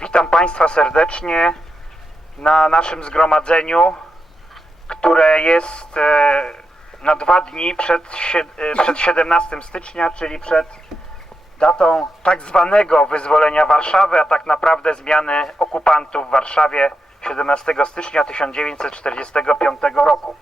Witam Państwa serdecznie na naszym zgromadzeniu, które jest e, na dwa dni przed, e, przed 17 stycznia, czyli przed datą tak zwanego wyzwolenia Warszawy, a tak naprawdę zmiany okupantów w Warszawie 17 stycznia 1945 roku.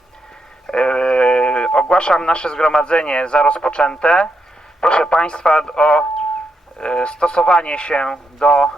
E, ogłaszam nasze zgromadzenie za rozpoczęte. Proszę Państwa o stosowanie się do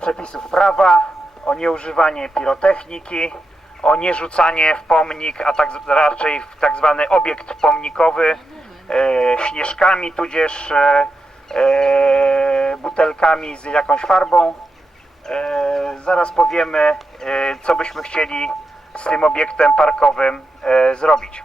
przepisów prawa, o nieużywanie pirotechniki, o nierzucanie w pomnik, a tak raczej w tak zwany obiekt pomnikowy e, śnieżkami, tudzież e, e, butelkami z jakąś farbą. E, zaraz powiemy, e, co byśmy chcieli z tym obiektem parkowym e, zrobić.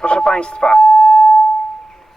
Proszę Państwa,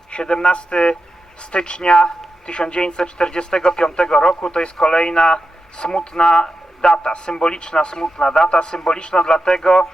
17 stycznia 1945 roku to jest kolejna smutna data, symboliczna, smutna data. Symboliczna dlatego,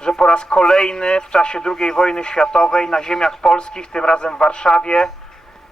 że po raz kolejny w czasie II wojny światowej na ziemiach polskich, tym razem w Warszawie,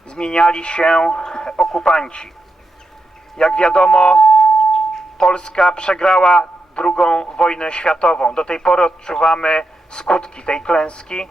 zmieniali się okupanci. Jak wiadomo, Polska przegrała II wojnę światową. Do tej pory odczuwamy skutki tej klęski.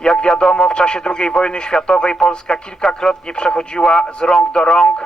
Jak wiadomo, w czasie II wojny światowej Polska kilkakrotnie przechodziła z rąk do rąk.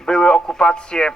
Były okupacje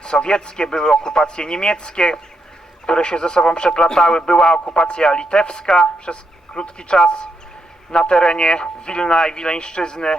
sowieckie, były okupacje niemieckie, które się ze sobą przeplatały. Była okupacja litewska przez krótki czas na terenie Wilna i Wileńszczyzny.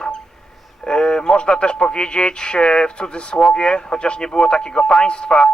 Yy, Można też powiedzieć e, w cudzysłowie, chociaż nie było takiego państwa,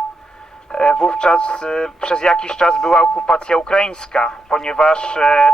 e, wówczas e, przez jakiś czas była okupacja ukraińska, ponieważ e,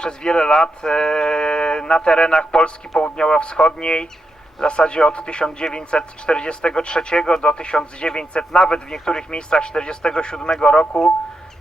przez wiele lat e, na terenach Polski Południowo-Wschodniej, w zasadzie od 1943 do 1900, nawet w niektórych miejscach 1947 roku,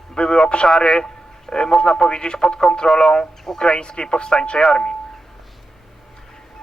były obszary, e, można powiedzieć, pod kontrolą ukraińskiej powstańczej armii.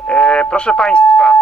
E, Proszę Państwa,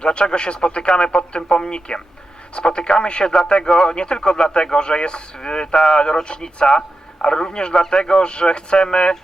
dlaczego się spotykamy pod tym pomnikiem? Spotykamy się dlatego, nie tylko dlatego, że jest ta rocznica, ale również dlatego, że chcemy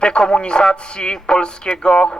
dekomunizacji polskiego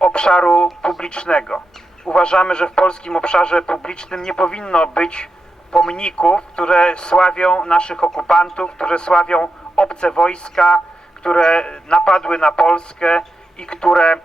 obszaru publicznego. Uważamy, że w polskim obszarze publicznym nie powinno być pomników, które sławią naszych okupantów, które sławią obce wojska, które napadły na Polskę i które e,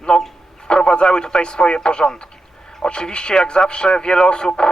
no, wprowadzały tutaj swoje porządki. Oczywiście, jak zawsze, wiele osób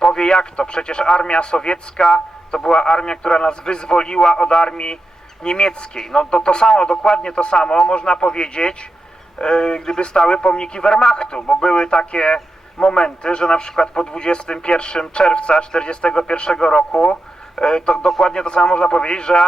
powie, jak to? Przecież armia sowiecka to była armia, która nas wyzwoliła od armii niemieckiej. No to, to samo, dokładnie to samo można powiedzieć, e, gdyby stały pomniki Wehrmachtu, bo były takie momenty, że na przykład po 21 czerwca 1941 roku e, to dokładnie to samo można powiedzieć, że,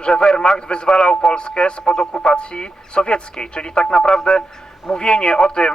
że Wehrmacht wyzwalał Polskę spod okupacji sowieckiej, czyli tak naprawdę mówienie o tym,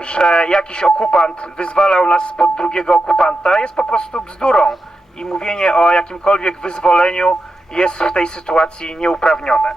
że jakiś okupant wyzwalał nas spod drugiego okupanta jest po prostu bzdurą i mówienie o jakimkolwiek wyzwoleniu jest w tej sytuacji nieuprawnione.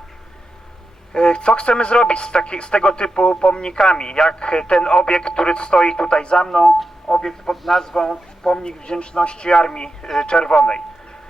E, Co chcemy zrobić z, taki, z tego typu pomnikami, jak ten obiekt, który stoi tutaj za mną, obiekt pod nazwą Pomnik Wdzięczności Armii e, Czerwonej.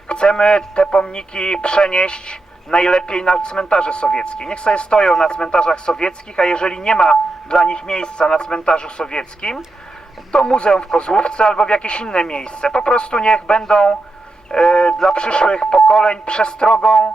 Chcemy te pomniki przenieść najlepiej na cmentarze sowieckie. Niech sobie stoją na cmentarzach sowieckich, a jeżeli nie ma dla nich miejsca na cmentarzu sowieckim, to muzeum w Kozłówce albo w jakieś inne miejsce. Po prostu niech będą e, dla przyszłych pokoleń przestrogą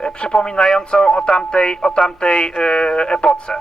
e, przypominającą o tamtej, o tamtej e, epoce.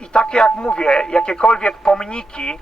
I tak jak mówię, jakiekolwiek pomniki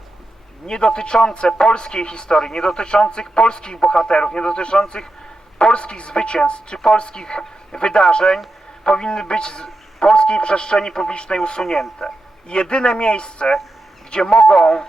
nie dotyczące polskiej historii, nie dotyczących polskich bohaterów, nie dotyczących polskich zwycięstw czy polskich wydarzeń powinny być z polskiej przestrzeni publicznej usunięte. Jedyne miejsce, gdzie mogą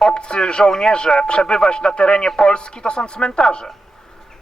obcy żołnierze przebywać na terenie Polski, to są cmentarze.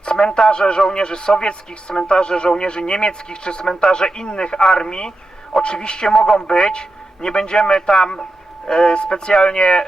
Cmentarze żołnierzy sowieckich, cmentarze żołnierzy niemieckich czy cmentarze innych armii oczywiście mogą być. Nie będziemy tam e, specjalnie e,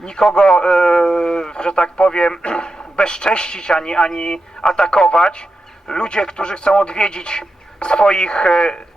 nikogo, e, że tak powiem, bezcześcić ani, ani atakować. Ludzie, którzy chcą odwiedzić swoich e,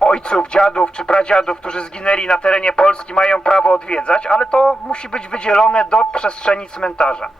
ojców, dziadów czy pradziadów, którzy zginęli na terenie Polski, mają prawo odwiedzać, ale to musi być wydzielone do przestrzeni cmentarza.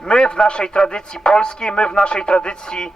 My w naszej tradycji polskiej, my w naszej tradycji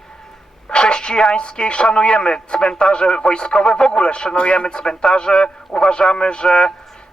chrześcijańskiej szanujemy cmentarze wojskowe, w ogóle szanujemy cmentarze. Uważamy, że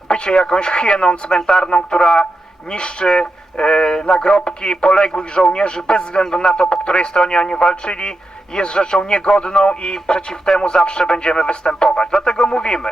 bycie jakąś hieną cmentarną, która niszczy e, nagrobki poległych żołnierzy bez względu na to, po której stronie oni walczyli, jest rzeczą niegodną i przeciw temu zawsze będziemy występować. Dlatego mówimy,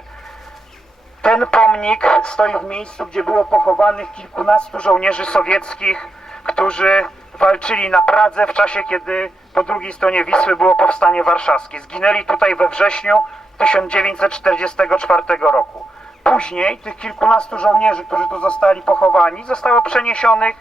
ten pomnik stoi w miejscu, gdzie było pochowanych kilkunastu żołnierzy sowieckich, którzy walczyli na Pradze w czasie, kiedy po drugiej stronie Wisły było powstanie warszawskie. Zginęli tutaj we wrześniu 1944 roku. Później tych kilkunastu żołnierzy, którzy tu zostali pochowani, zostało przeniesionych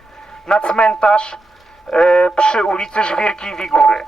na cmentarz e, przy ulicy Żwirki i Wigury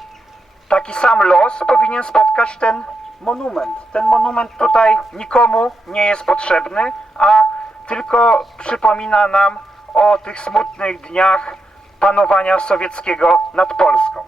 taki sam los powinien spotkać ten monument. Ten monument tutaj nikomu nie jest potrzebny, a tylko przypomina nam o tych smutnych dniach panowania sowieckiego nad Polską.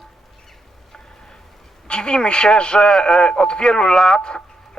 Dziwimy się, że e, od wielu lat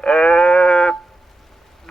e,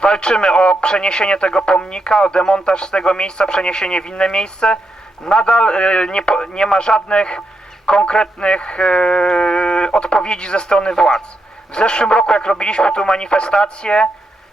walczymy o przeniesienie tego pomnika, o demontaż z tego miejsca, przeniesienie w inne miejsce. Nadal e, nie, nie ma żadnych konkretnych e, odpowiedzi ze strony władz. W zeszłym roku, jak robiliśmy tu manifestację,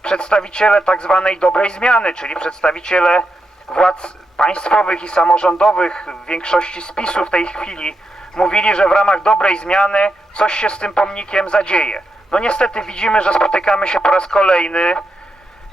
przedstawiciele tak zwanej dobrej zmiany, czyli przedstawiciele władz państwowych i samorządowych, w większości spisu w tej chwili, mówili, że w ramach dobrej zmiany coś się z tym pomnikiem zadzieje. No niestety widzimy, że spotykamy się po raz kolejny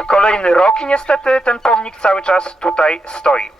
kolejny rok i niestety ten pomnik cały czas tutaj stoi.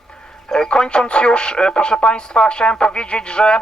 E, Kończąc już, e, proszę Państwa, chciałem powiedzieć, że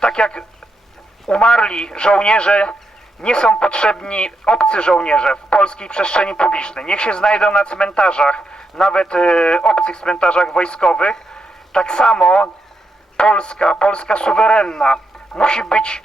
tak jak umarli żołnierze nie są potrzebni obcy żołnierze w polskiej przestrzeni publicznej. Niech się znajdą na cmentarzach, nawet e, obcych cmentarzach wojskowych. Tak samo Polska, Polska suwerenna musi być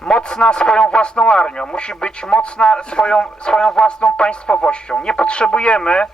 mocna swoją własną armią, musi być mocna swoją, swoją własną państwowością. Nie potrzebujemy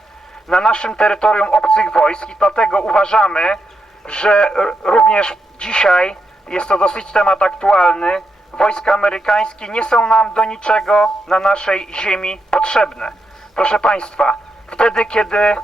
na naszym terytorium obcych wojsk i dlatego uważamy, że również dzisiaj jest to dosyć temat aktualny. Wojska amerykańskie nie są nam do niczego na naszej ziemi potrzebne. Proszę Państwa, wtedy kiedy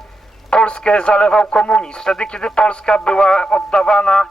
Polskę zalewał komunizm, wtedy kiedy Polska była oddawana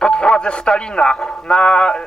pod władzę Stalina na, e,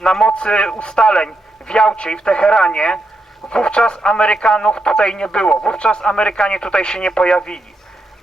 na mocy ustaleń w Jałcie i w Teheranie, wówczas Amerykanów tutaj nie było. Wówczas Amerykanie tutaj się nie pojawili.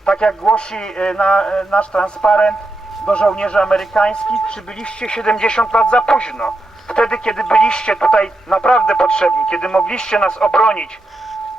Tak jak głosi e, na, e, nasz transparent do żołnierzy amerykańskich, przybyliście 70 lat za późno. Wtedy, kiedy byliście tutaj naprawdę potrzebni, kiedy mogliście nas obronić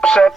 przed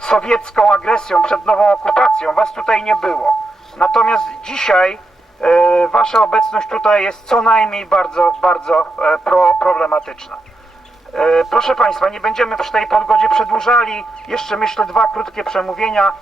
sowiecką agresją, przed nową okupacją, was tutaj nie było. Natomiast dzisiaj e, wasza obecność tutaj jest co najmniej bardzo, bardzo e, pro, problematyczna. E, proszę Państwa, nie będziemy przy tej podgodzie przedłużali. Jeszcze myślę dwa krótkie przemówienia.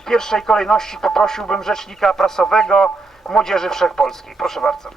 W pierwszej kolejności poprosiłbym rzecznika prasowego Młodzieży Wszechpolskiej. Proszę bardzo.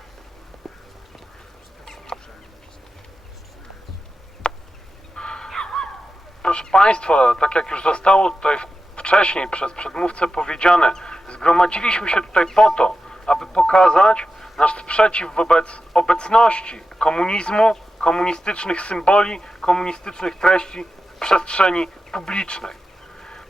Proszę Państwa, tak jak już zostało tutaj wcześniej przez przedmówcę powiedziane, zgromadziliśmy się tutaj po to, aby pokazać nasz sprzeciw wobec obecności komunizmu, komunistycznych symboli, komunistycznych treści w przestrzeni publicznej.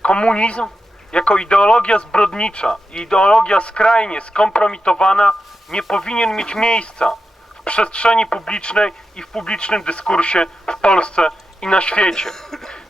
Komunizm jako ideologia zbrodnicza i ideologia skrajnie skompromitowana nie powinien mieć miejsca w przestrzeni publicznej i w publicznym dyskursie w Polsce i na świecie.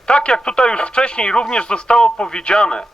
Tak jak tutaj już wcześniej również zostało powiedziane,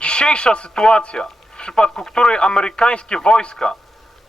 dzisiejsza sytuacja, w przypadku której amerykańskie wojska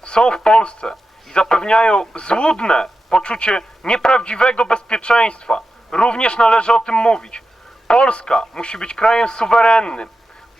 są w Polsce i zapewniają złudne poczucie nieprawdziwego bezpieczeństwa, również należy o tym mówić. Polska musi być krajem suwerennym.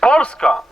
Polska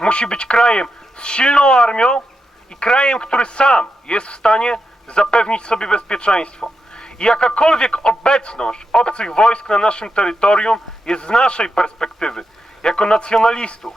musi być krajem z silną armią i krajem, który sam jest w stanie zapewnić sobie bezpieczeństwo. I jakakolwiek obecność obcych wojsk na naszym terytorium jest z naszej perspektywy, jako nacjonalistów,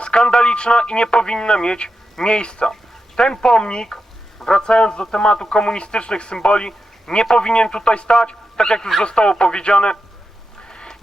skandaliczna i nie powinna mieć miejsca. Ten pomnik, wracając do tematu komunistycznych symboli, nie powinien tutaj stać, tak jak już zostało powiedziane,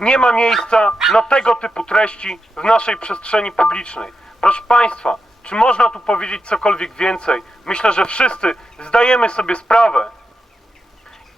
nie ma miejsca na tego typu treści w naszej przestrzeni publicznej. Proszę Państwa, czy można tu powiedzieć cokolwiek więcej? Myślę, że wszyscy zdajemy sobie sprawę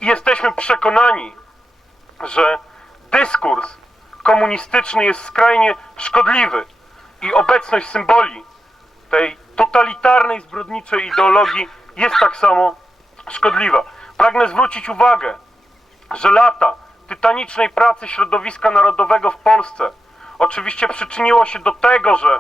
i jesteśmy przekonani, że dyskurs komunistyczny jest skrajnie szkodliwy i obecność symboli tej totalitarnej, zbrodniczej ideologii jest tak samo szkodliwa. Pragnę zwrócić uwagę, że lata tytanicznej pracy środowiska narodowego w Polsce oczywiście przyczyniło się do tego, że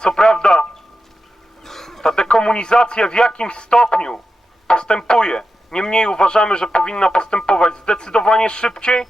co prawda ta dekomunizacja w jakimś stopniu postępuje. Niemniej uważamy, że powinna postępować zdecydowanie szybciej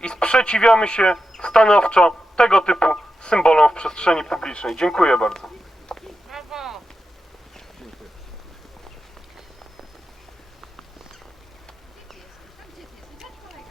i sprzeciwiamy się stanowczo tego typu symbolom w przestrzeni publicznej. Dziękuję bardzo.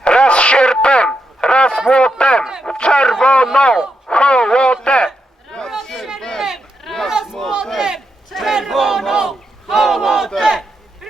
Raz sierpem, raz młotem, czerwoną hołotę. Raz sierpem, raz młotem, czerwoną hołotę.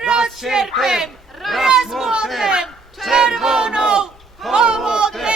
Raz sierpem, raz młotem, czerwoną hołotę.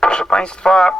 Proszę Państwa,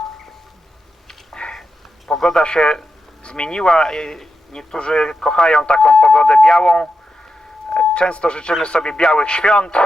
pogoda się zmieniła. Niektórzy kochają taką pogodę białą. Często życzymy sobie białych świąt.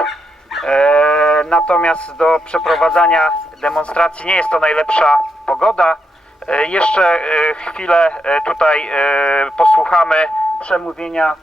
E, Natomiast do przeprowadzania demonstracji nie jest to najlepsza pogoda. E, Jeszcze e, chwilę tutaj posłuchamy przemówienia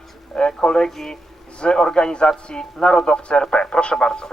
kolegi z organizacji Narodowcy RP. Proszę bardzo.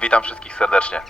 Witam wszystkich serdecznie.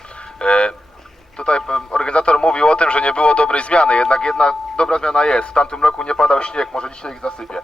Tutaj organizator mówił o tym, że nie było dobrej zmiany, jednak jedna dobra zmiana jest. W tamtym roku nie padał śnieg, może dzisiaj ich zasypie.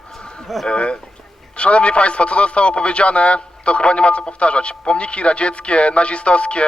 Szanowni Państwo, co zostało powiedziane, to chyba nie ma co powtarzać. Pomniki radzieckie, nazistowskie,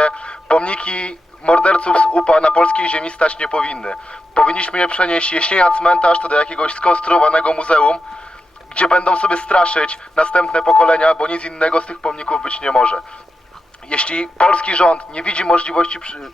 pomniki morderców z UPA na polskiej ziemi stać nie powinny. Powinniśmy je przenieść, jeśli nie na cmentarz, to do jakiegoś skonstruowanego muzeum, gdzie będą sobie straszyć następne pokolenia, bo nic innego z tych pomników być nie może jeśli polski rząd nie widzi możliwości przy...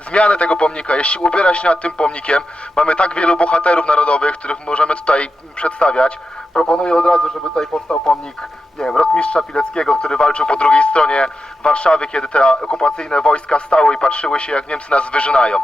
zmiany tego pomnika, jeśli upiera się nad tym pomnikiem, mamy tak wielu bohaterów narodowych, których możemy tutaj przedstawiać, proponuję od razu, żeby tutaj powstał pomnik, nie wiem, rotmistrza Pileckiego, który walczył po drugiej stronie Warszawy, kiedy te okupacyjne wojska stały i patrzyły się, jak Niemcy nas wyżynają.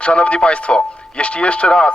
Szanowni Państwo, jeśli jeszcze raz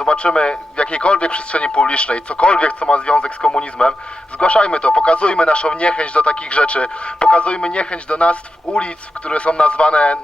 zobaczymy w jakiejkolwiek przestrzeni publicznej cokolwiek, co ma związek z komunizmem, zgłaszajmy to, pokazujmy naszą niechęć do takich rzeczy, pokazujmy niechęć do nazw ulic, które są nazwane,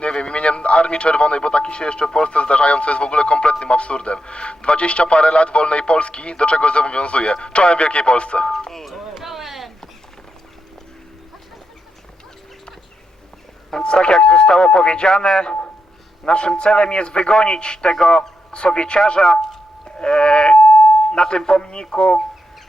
nie wiem, imieniem Armii Czerwonej, bo takie się jeszcze w Polsce zdarzają, co jest w ogóle kompletnym absurdem. Dwadzieścia parę lat wolnej Polski do czego zobowiązuje? Czołem Wielkiej Polsce! Więc tak jak zostało powiedziane, naszym celem jest wygonić tego sowieciarza e, na tym pomniku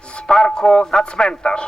z parku na cmentarz.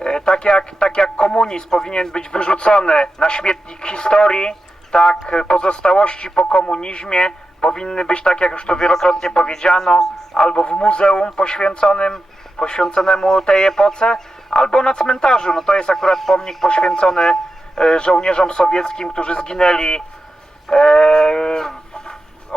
E, tak, jak, tak jak komunizm powinien być wyrzucony na śmietnik historii, tak pozostałości po komunizmie powinny być, tak jak już to wielokrotnie powiedziano, albo w muzeum poświęconym, poświęconemu tej epoce, albo na cmentarzu. No to jest akurat pomnik poświęcony e, żołnierzom sowieckim, którzy zginęli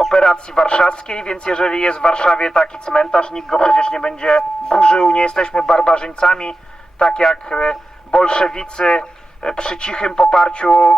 operacji warszawskiej, więc jeżeli jest w Warszawie taki cmentarz, nikt go przecież nie będzie burzył, nie jesteśmy barbarzyńcami, tak jak e, bolszewicy e, przy cichym poparciu e,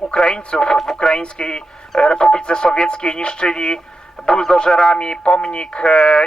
Ukraińców w Ukraińskiej Republice Sowieckiej niszczyli buldożerami pomnik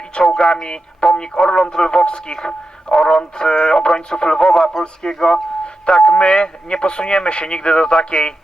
i czołgami pomnik Orląt Lwowskich, Orląt obrońców Lwowa Polskiego. Tak my nie posuniemy się nigdy do takiej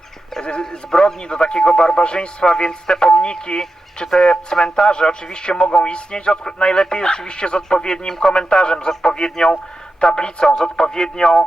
zbrodni, do takiego barbarzyństwa, więc te pomniki czy te cmentarze oczywiście mogą istnieć, najlepiej oczywiście z odpowiednim komentarzem, z odpowiednią tablicą, z odpowiednią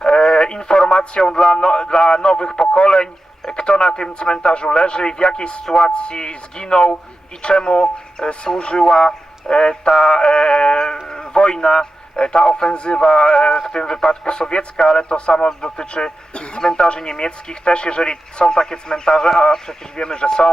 e, informacją dla, no, dla nowych pokoleń, kto na tym cmentarzu leży w jakiej sytuacji zginął i czemu e, służyła e, ta e, wojna, ta ofensywa, e, w tym wypadku sowiecka, ale to samo dotyczy cmentarzy niemieckich też, jeżeli są takie cmentarze, a przecież wiemy, że są,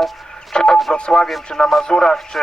czy pod Wrocławiem, czy na Mazurach, czy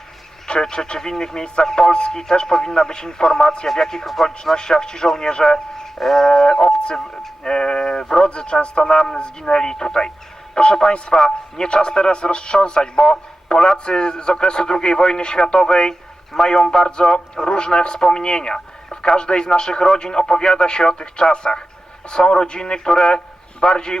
czy, czy, czy w innych miejscach Polski też powinna być informacja, w jakich okolicznościach ci żołnierze e, obcy, e, wrodzy często nam zginęli tutaj. Proszę Państwa, nie czas teraz roztrząsać, bo Polacy z okresu II wojny światowej mają bardzo różne wspomnienia. W każdej z naszych rodzin opowiada się o tych czasach. Są rodziny, które bardziej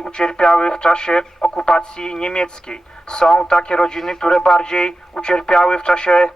ucierpiały w czasie okupacji niemieckiej. Są takie rodziny, które bardziej ucierpiały w czasie e,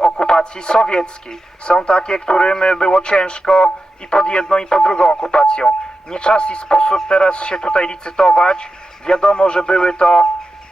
okupacji sowieckiej. Są takie, którym było ciężko i pod jedną i pod drugą okupacją. Nie czas i sposób teraz się tutaj licytować, Wiadomo, że były to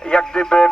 jak gdyby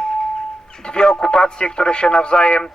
dwie okupacje, które się nawzajem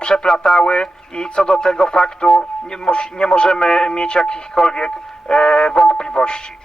przeplatały i co do tego faktu nie, nie możemy mieć jakichkolwiek e, wątpliwości.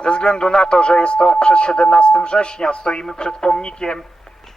Ze względu na to, że jest to przez 17 września, stoimy przed pomnikiem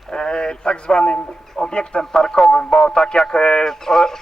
e, tak zwanym obiektem parkowym, bo tak jak e,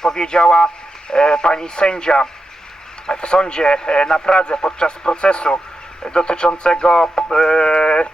powiedziała e, pani sędzia w sądzie e, na Pradze podczas procesu dotyczącego e,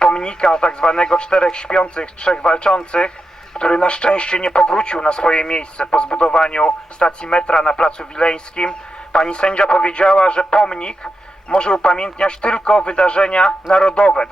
pomnika tak zwanego czterech śpiących, trzech walczących, który na szczęście nie powrócił na swoje miejsce po zbudowaniu stacji metra na Placu Wileńskim. Pani sędzia powiedziała, że pomnik może upamiętniać tylko wydarzenia narodowe,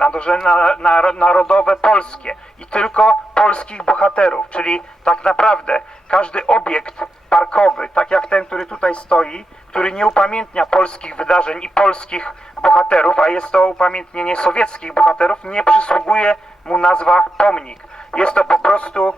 narodowe polskie i tylko polskich bohaterów, czyli tak naprawdę każdy obiekt parkowy, tak jak ten, który tutaj stoi, który nie upamiętnia polskich wydarzeń i polskich bohaterów, a jest to upamiętnienie sowieckich bohaterów, nie przysługuje mu nazwa pomnik. Jest to po prostu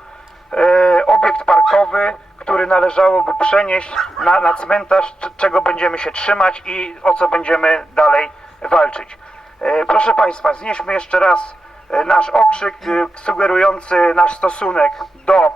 e, obiekt parkowy, który należałoby przenieść na, na cmentarz, czego będziemy się trzymać i o co będziemy dalej walczyć. E, proszę Państwa, znieśmy jeszcze raz e, nasz okrzyk e, sugerujący nasz stosunek do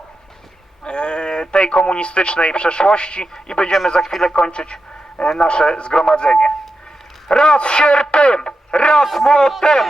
e, tej komunistycznej przeszłości i będziemy za chwilę kończyć e, nasze zgromadzenie. Raz sierpem, raz młotem,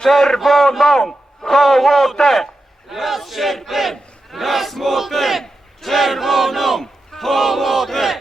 czerwoną hołotę! Raz sierpem, raz młotem, czerwoną hołotę.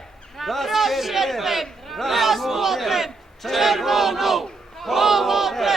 Raz sierpem, raz młotem, czerwoną hołotę.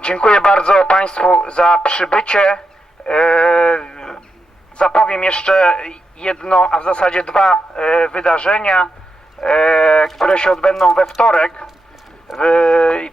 Dziękuję bardzo Państwu za przybycie. E, Zapowiem jeszcze jedno, a w zasadzie dwa e, wydarzenia, e, które się odbędą we wtorek.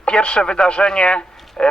Pierwsze wydarzenie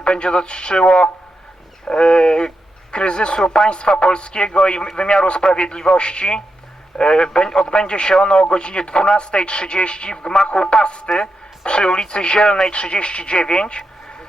będzie dotyczyło kryzysu państwa polskiego i wymiaru sprawiedliwości. E, bę- Odbędzie się ono o godzinie 12.30 w gmachu Pasty przy ulicy Zielnej 39.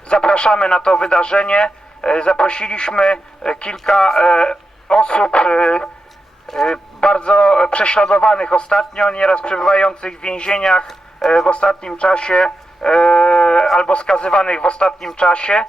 Zapraszamy na to wydarzenie. E, Zaprosiliśmy e, kilka e, osób e, e, bardzo prześladowanych ostatnio, nieraz przebywających w więzieniach e, w ostatnim czasie e, albo skazywanych w ostatnim czasie, e,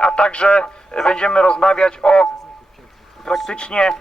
a także będziemy rozmawiać o praktycznie e,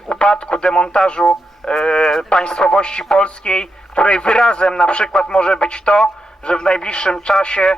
upadku, demontażu e, państwowości polskiej, której wyrazem na przykład może być to, że w najbliższym czasie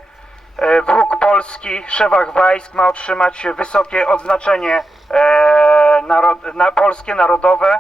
e, wróg polski, szewach wojsk ma otrzymać wysokie odznaczenie e, narod, na, polskie, narodowe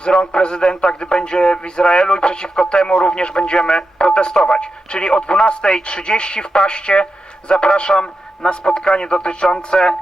z rąk prezydenta, gdy będzie w Izraelu i przeciwko temu również będziemy protestować. Czyli o 12.30 w Paście zapraszam na spotkanie dotyczące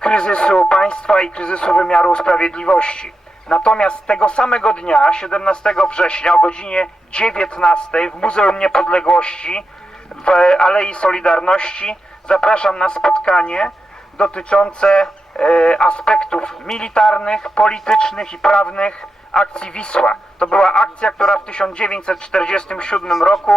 kryzysu państwa i kryzysu wymiaru sprawiedliwości. Natomiast tego samego dnia, 17 września o godzinie 19 w Muzeum Niepodległości w Alei Solidarności zapraszam na spotkanie dotyczące e, aspektów militarnych, politycznych i prawnych akcji Wisła. To była akcja, która w 1947 roku,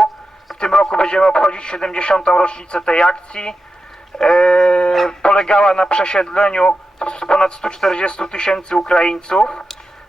w tym roku będziemy obchodzić 70. rocznicę tej akcji, polegała na przesiedleniu ponad 140 tysięcy Ukraińców.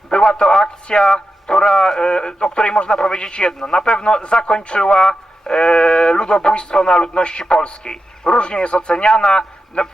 Była to akcja, która, e, o której można powiedzieć jedno. Na pewno zakończyła e, ludobójstwo na ludności polskiej. Różnie jest oceniana. No,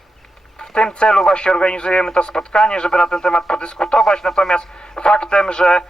W tym celu właśnie organizujemy to spotkanie, żeby na ten temat podyskutować. Natomiast faktem, że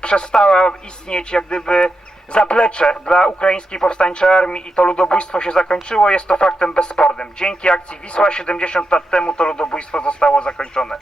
przestała istnieć jak gdyby zaplecze dla ukraińskiej powstańczej armii i to ludobójstwo się zakończyło, jest to faktem bezspornym. Dzięki akcji Wisła 70 lat temu to ludobójstwo zostało zakończone.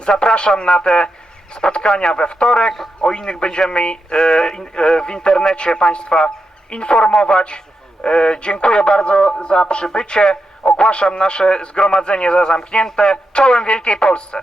Zapraszam na te spotkania we wtorek. O innych będziemy e, e, w internecie Państwa informować. E, dziękuję bardzo za przybycie. Ogłaszam nasze zgromadzenie za zamknięte. Czołem Wielkiej Polsce!